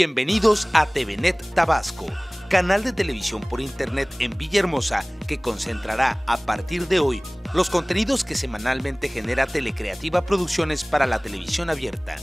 Bienvenidos a TVNet Tabasco, canal de televisión por internet en Villahermosa que concentrará a partir de hoy los contenidos que semanalmente genera Telecreativa Producciones para la televisión abierta.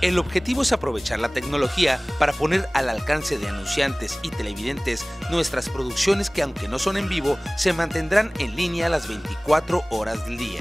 El objetivo es aprovechar la tecnología para poner al alcance de anunciantes y televidentes nuestras producciones que aunque no son en vivo, se mantendrán en línea las 24 horas del día.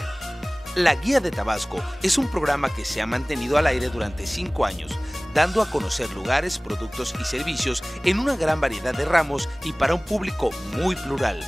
La Guía de Tabasco es un programa que se ha mantenido al aire durante cinco años, dando a conocer lugares, productos y servicios en una gran variedad de ramos y para un público muy plural.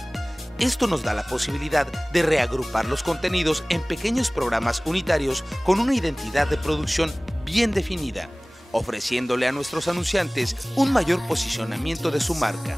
Esto nos da la posibilidad de reagrupar los contenidos en pequeños programas unitarios con una identidad de producción bien definida, ofreciéndole a nuestros anunciantes un mayor posicionamiento de su marca.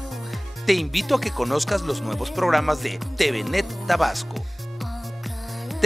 Te invito a que conozcas los nuevos programas de TVNet Tabasco.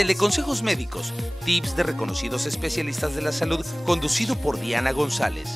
Teleconsejos médicos, tips de reconocidos especialistas de la salud, conducido por Diana González.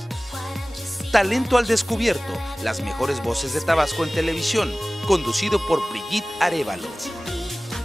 Talento al descubierto, las mejores voces de Tabasco en televisión, conducido por Brigitte Arevalo.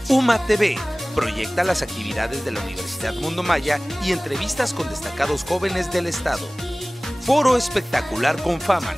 UMA TV, proyecta las actividades de la Universidad Mundo Maya y entrevistas con destacados jóvenes del estado. Foro espectacular con Faman,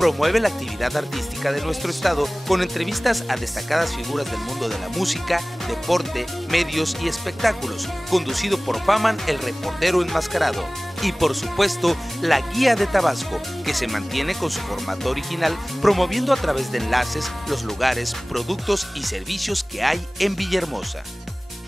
promueve la actividad artística de nuestro estado con entrevistas a destacadas figuras del mundo de la música, deporte, medios y espectáculos, conducido por Faman el reportero enmascarado. Y por supuesto, la Guía de Tabasco, que se mantiene con su formato original, promoviendo a través de enlaces los lugares, productos y servicios que hay en Villahermosa.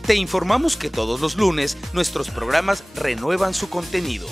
Te informamos que todos los lunes nuestros programas renuevan su contenido.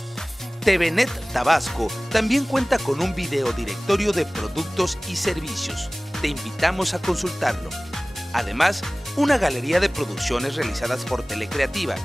TVNet Tabasco también cuenta con un video directorio de productos y servicios. Te invitamos a consultarlo. Además, una galería de producciones realizadas por Telecreativa,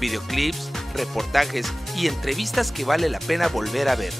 videoclips, reportajes y entrevistas que vale la pena volver a ver.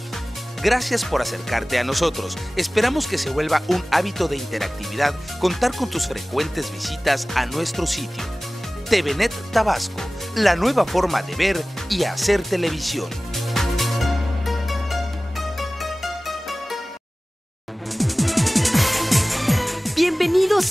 Gracias por acercarte a nosotros. Esperamos que se vuelva un hábito de interactividad contar con tus frecuentes visitas a nuestro sitio. TVNet Tabasco, la nueva forma de ver y hacer televisión.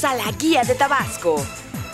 A la Guía de Tabasco,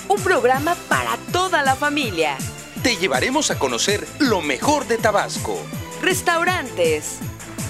un programa para toda la familia. Te llevaremos a conocer lo mejor de Tabasco, Restaurantes,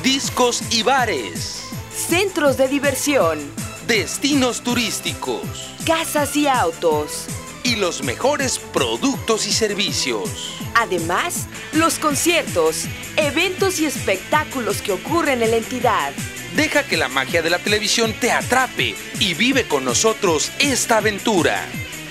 discos y bares, centros de diversión, destinos turísticos casas y autos. y los mejores productos y servicios. Además, los conciertos, eventos y espectáculos que ocurren en la entidad. Deja que la magia de la televisión te atrape y vive con nosotros esta aventura.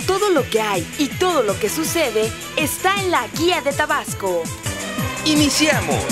Todo lo que hay y todo lo que sucede está en la Guía de Tabasco. Iniciamos.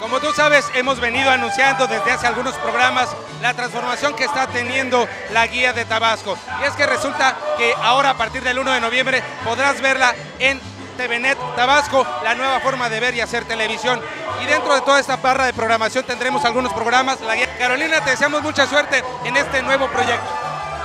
Como tú sabes, hemos venido anunciando desde hace algunos programas la transformación que está teniendo la guía de Tabasco. Y es que resulta que ahora a partir del 1 de noviembre podrás verla en TVNet Tabasco, la nueva forma de ver y hacer televisión. Y dentro de toda esta barra de programación tendremos algunos programas. Carolina, te deseamos mucha suerte en este nuevo proyecto.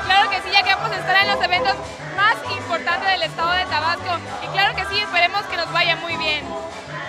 Claro que sí, ya que vamos a estar en los eventos más importantes del estado de Tabasco. Y claro que sí, esperemos que nos vaya muy bien.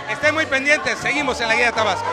Estén muy pendientes, seguimos en la guía de Tabasco.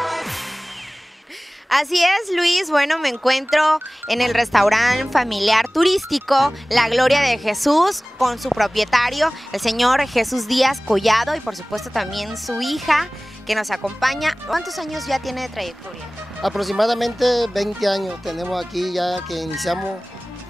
Así es, Luis. Bueno, me encuentro en el restaurante familiar turístico La Gloria de Jesús con su propietario, el señor Jesús Díaz Collado y por supuesto también su hija que nos acompaña. ¿Cuántos años ya tiene de trayectoria? Aproximadamente 20 años tenemos aquí ya que iniciamos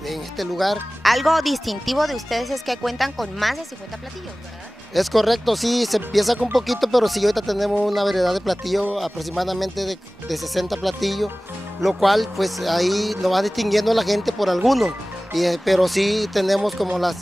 en este lugar. Algo distintivo de ustedes es que cuentan con más de 50 platillos, ¿verdad? Es correcto, sí, se empieza con poquito, pero sí ahorita tenemos una variedad de platillos, aproximadamente de, de 60 platillos, lo cual pues ahí lo va distinguiendo la gente por algunos, y, eh, pero sí tenemos como las,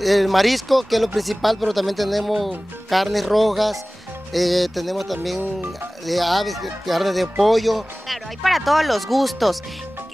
el marisco, que es lo principal, pero también tenemos carnes rojas, eh, tenemos también de aves, carne de pollo, Claro, hay para todos los gustos.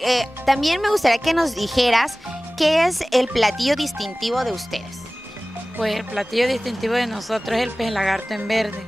Eh, también me gustaría que nos dijeras qué es el platillo distintivo de ustedes. Pues el platillo distintivo de nosotros es el pez lagarto en verde,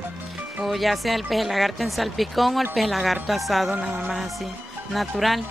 o ya sea el pez lagarto en salpicón o el pez lagarto asado, nada más así, natural.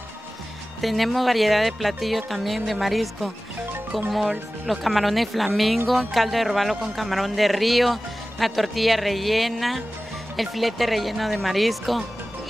Tenemos variedad de platillos también de marisco, como los camarones flamingo, caldo de robalo con camarón de río, la tortilla rellena, el filete relleno de marisco.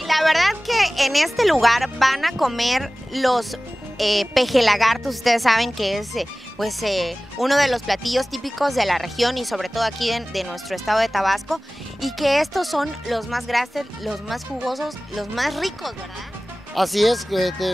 La verdad que en este lugar van a comer los eh, peje lagartos. Ustedes saben que es eh, pues eh, uno de los platillos típicos de la región y sobre todo aquí de, nuestro estado de Tabasco. Y que estos son los más grandes, los más jugosos, los más ricos, ¿verdad? Así es,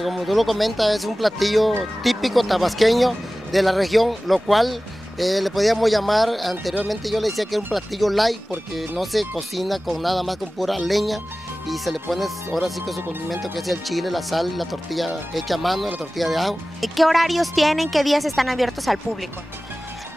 como tú lo comentas, es un platillo típico tabasqueño de la región, lo cual eh, le podíamos llamar, anteriormente yo le decía que era un platillo light porque no se cocina con nada más con pura leña y se le pone ahora sí con su condimento que es el chile, la sal, la tortilla hecha a mano, la tortilla de ajo. ¿Qué horarios tienen? ¿Qué días están abiertos al público?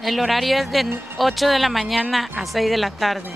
El horario es de 8 de la mañana a 6 de la tarde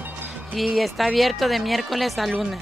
y está abierto de miércoles a lunes.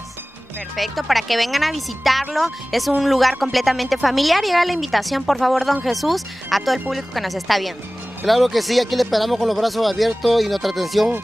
Perfecto, para que vengan a visitarlo. Es un lugar completamente familiar y haga la invitación, por favor, don Jesús, a todo el público que nos está viendo. Claro que sí, aquí le esperamos con los brazos abiertos y nuestra atención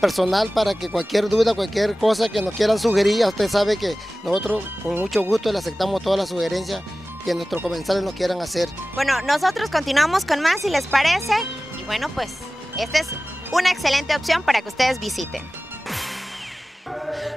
personal para que cualquier duda, cualquier cosa que nos quieran sugerir, ya usted sabe que nosotros con mucho gusto le aceptamos todas las sugerencias que nuestros comensales nos quieran hacer. Bueno, nosotros continuamos con más si les parece. Y bueno, pues esta es una excelente opción para que ustedes visiten.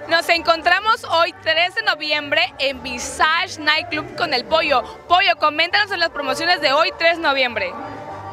Nos encontramos hoy 3 de noviembre en Visage Nightclub con el Pollo. Pollo, coméntanos en las promociones de hoy 3 de noviembre.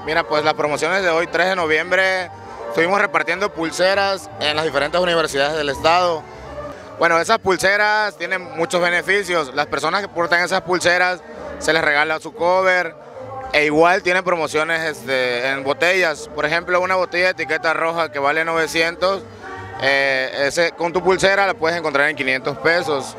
Mira, pues las promociones de hoy 3 de noviembre estuvimos repartiendo pulseras en las diferentes universidades del estado. Bueno, esas pulseras tienen muchos beneficios. Las personas que portan esas pulseras se les regala su cover e igual tienen promociones este, en botellas. Por ejemplo, una botella de etiqueta roja que vale 900 eh, con tu pulsera la puedes encontrar en 500 pesos.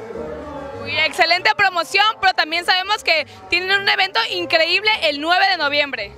Excelente promoción, pero también sabemos que tienen un evento increíble el 9 de noviembre.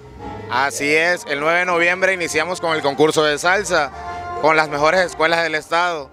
Así es, el 9 de noviembre iniciamos con el concurso de salsa con las mejores escuelas del estado.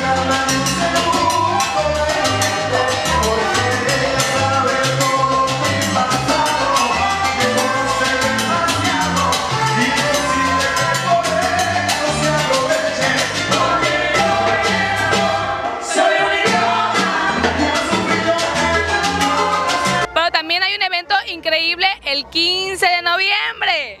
Evento increíble el 15 de noviembre.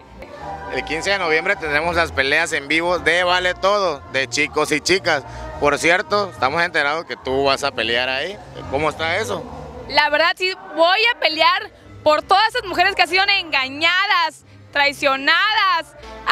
El 15 de noviembre tendremos las peleas en vivo de Vale Todo, de chicos y chicas. Por cierto, estamos enterados que tú vas a pelear ahí. ¿Cómo está eso? La verdad sí voy a pelear por todas esas mujeres que han sido engañadas, traicionadas.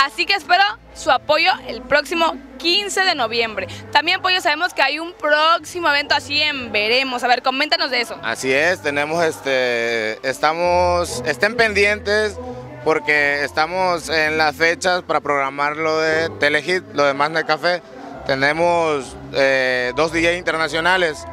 Así que espero su apoyo el próximo 15 de noviembre. También, Pollo, sabemos que hay un próximo evento así en Veremos. A ver, coméntanos de eso. Así es, tenemos este, estamos, estén pendientes porque estamos en las fechas para programar lo de Telehit, lo de de Café. Tenemos eh, dos DJs internacionales.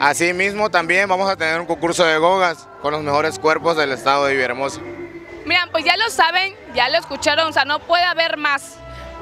Asimismo, también vamos a tener un concurso de gogas con los mejores cuerpos del estado de Villahermosa. Miren, pues ya lo saben, ya lo escucharon, o sea, no puede haber más.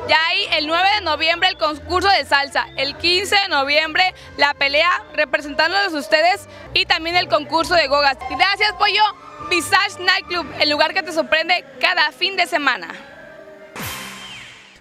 Ya hay el 9 de noviembre el concurso de salsa, el 15 de noviembre la pelea representándolos ustedes y también el concurso de gogas. Gracias, Pollo. Visage Nightclub, el lugar que te sorprende cada fin de semana.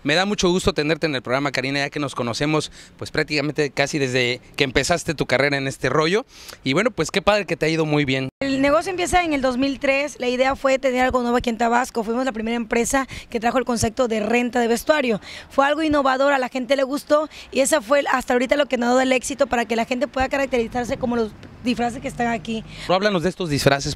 Me da mucho gusto tenerte en el programa, Karina, ya que nos conocemos pues prácticamente casi desde que empezaste tu carrera en este rollo. Y bueno, pues qué padre que te ha ido muy bien. El negocio empieza en el 2003. La idea fue tener algo nuevo aquí en Tabasco. Fuimos la primera empresa que trajo el concepto de renta de vestuario. Fue algo innovador, a la gente le gustó y esa fue hasta ahorita lo que nos ha dado el éxito para que la gente pueda caracterizarse como los disfraces que están aquí. Háblanos de estos disfraces,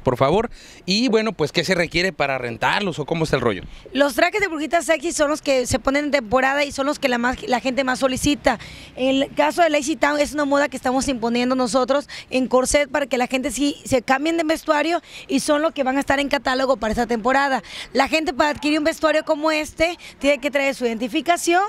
por favor. Y bueno, pues qué se requiere para rentarlos o cómo está el rollo. Los trajes de brujita sexy son los que se ponen en temporada y son los que la, gente más solicita. En el caso de Lazy Town es una moda que estamos imponiendo nosotros en corset para que la gente sí se cambien de vestuario y son los que van a estar en catálogo para esta temporada. La gente para adquirir un vestuario como este tiene que traer su identificación,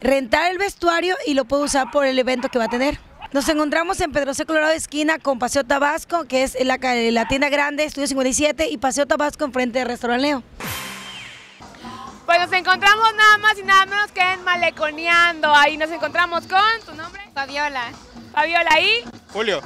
rentar el vestuario y lo puede usar por el evento que va a tener. Nos encontramos en Pedro C. Colorado esquina con Paseo Tabasco, que es la, tienda grande, Estudio 57, y Paseo Tabasco enfrente de Restaurant Leo. Pues nos encontramos nada más y nada menos que en Maleconeando. Ahí nos encontramos con tu nombre. Fabiola. Fabiola, ¿y? Julio.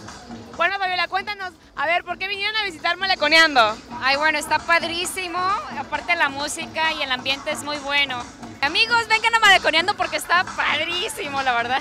Bueno, Fabiola, cuéntanos, a ver, ¿por qué vinieron a visitar Maleconeando? Ay, bueno, está padrísimo. Aparte la música y el ambiente es muy bueno. Amigos, vengan a Maleconeando porque está padrísimo, la verdad.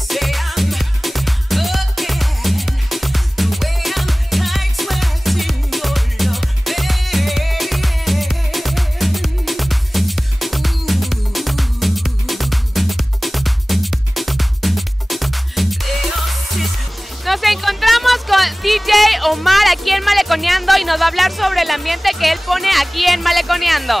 Maleconeando y nos va a hablar sobre el ambiente que él pone aquí en Maleconeando.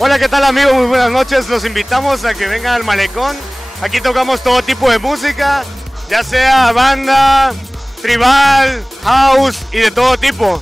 Hola, ¿qué tal amigos? Muy buenas noches. Los invitamos a que vengan al malecón. Aquí tocamos todo tipo de música, ya sea banda, tribal, house y de todo tipo.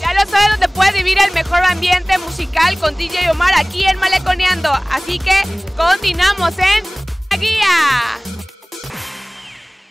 Ya lo sabes donde puedes vivir el mejor ambiente musical con DJ Omar aquí en Maleconeando. Así que continuamos en La Guía.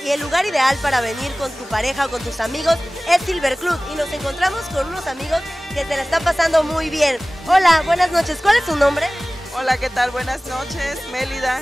Y el lugar ideal para venir con tu pareja o con tus amigos es Silver Club. Y nos encontramos con unos amigos que se la están pasando muy bien. Hola, buenas noches. ¿Cuál es su nombre? Hola, ¿qué tal? Buenas noches, Mélida.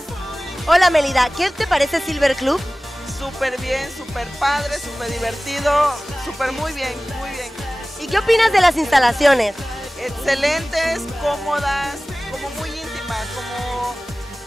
Hola, Melida. ¿Qué te parece Silver Club? Súper bien, súper padre, súper divertido, súper muy bien, muy bien. ¿Y qué opinas de las instalaciones? Excelentes, cómodas, como muy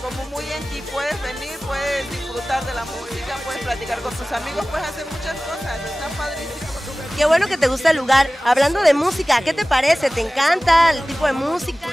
como muy en ti. Puedes venir, puedes disfrutar de la música, puedes platicar con tus amigos, puedes hacer muchas cosas. Está padrísimo. Qué bueno que te gusta el lugar. Hablando de música, ¿qué te parece? ¿Te encanta el tipo de música?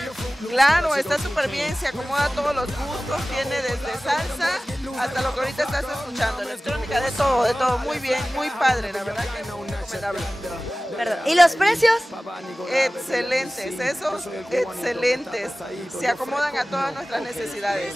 Claro, está súper bien, se acomoda a todos los gustos, tiene desde salsa hasta lo que ahorita estás escuchando, electrónica, de todo, de todo, muy bien, muy padre, la verdad que no, Perdón. ¿Y los precios? Excelentes, esos excelentes, se acomodan a todas nuestras necesidades.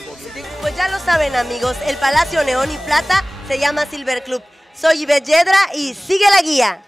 Pues ya lo saben amigos, el Palacio Neón y Plata se llama Silver Club. Soy Ivette Yedra y sigue la guía.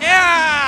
¡Ea!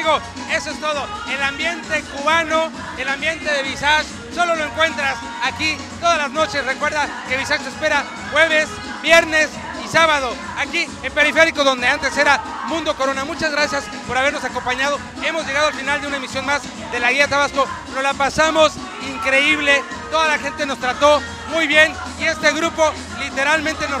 Eso es todo. El ambiente cubano, el ambiente de Visage, solo lo encuentras aquí todas las noches. Recuerda que Visage te espera jueves, viernes y sábado, aquí en Periférico, donde antes era Mundo Corona. Muchas gracias por habernos acompañado. Hemos llegado al final de una emisión más de la Guía Tabasco. Nos la pasamos increíble. Toda la gente nos trató muy bien y este grupo literalmente nos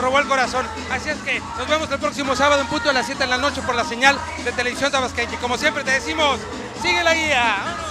robó el corazón. Así es que nos vemos el próximo sábado en punto de las 7 de la noche por la señal de televisión tabasqueña. Como siempre te decimos, sigue la guía.